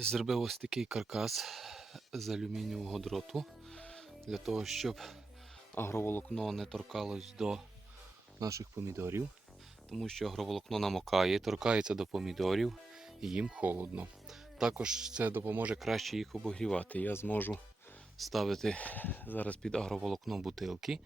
Зробив ось такий каркас з алюмінієвого дроту для того, щоб агроволокно не торкалось до наших помідорів, тому що агроволокно намокає, торкається до помідорів і їм холодно. Також це допоможе краще їх обогрівати. Я зможу ставити зараз під агроволокно бутилки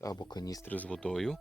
або каністри з водою,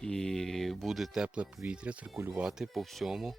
і буде тепле повітря циркулювати по всьому,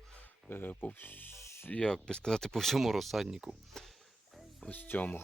е, по, вс- як би сказати, по всьому розсаднику. Ось цьому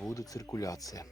буде циркуляція.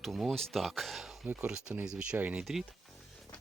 Тому ось так. Використаний звичайний дріт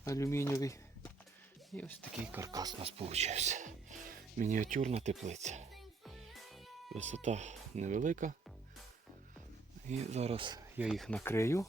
алюмінієвий. І ось такий каркас у нас вийшов. Мініатюрна теплиця. Висота невелика. І зараз я їх накрию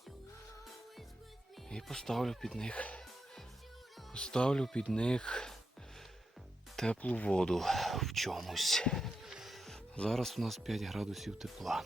і поставлю під них. Поставлю під них теплу воду в чомусь. Зараз у нас 5 градусів тепла.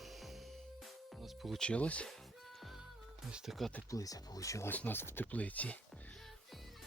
У нас вийшло. Ось така теплиця вийшла у нас в теплиці.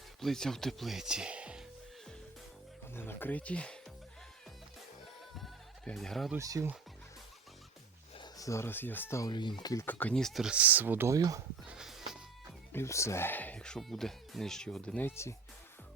Теплиця в теплиці. Вони накриті. 5 градусів. Зараз я ставлю їм кілька каністр з водою. І все. Якщо буде нижче одиниці,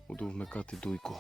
буду вмикати дуйку.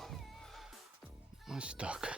Ось так.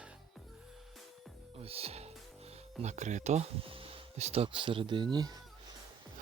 Ось накрито. Ось так всередині.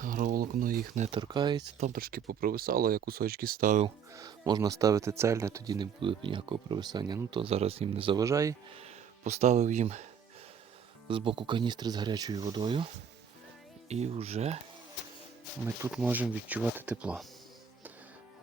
Агроволокно їх не торкається. Там трошки попровисало, я кусочки ставив. Можна ставити цельне, тоді не буде ніякого провисання. Ну то зараз їм не заважає. Поставив їм з боку каністри з гарячою водою. І вже ми тут можемо відчувати тепло.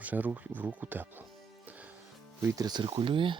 Вже в руку тепло. Повітря циркулює.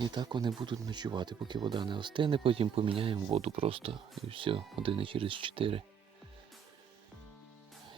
І так вони будуть ночувати, поки вода не остине, потім поміняємо воду просто. І все, години через 4.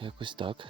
Якось так.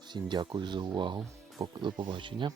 Всім дякую за увагу. До побачення.